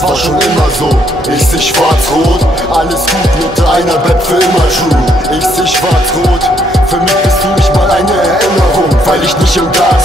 das war schon immer so. Ich seh schwarz-rot, alles gut mit einer bleibt für immer true Ich seh schwarz-rot, für mich bist du nicht mal eine Erinnerung Weil ich nicht im Garten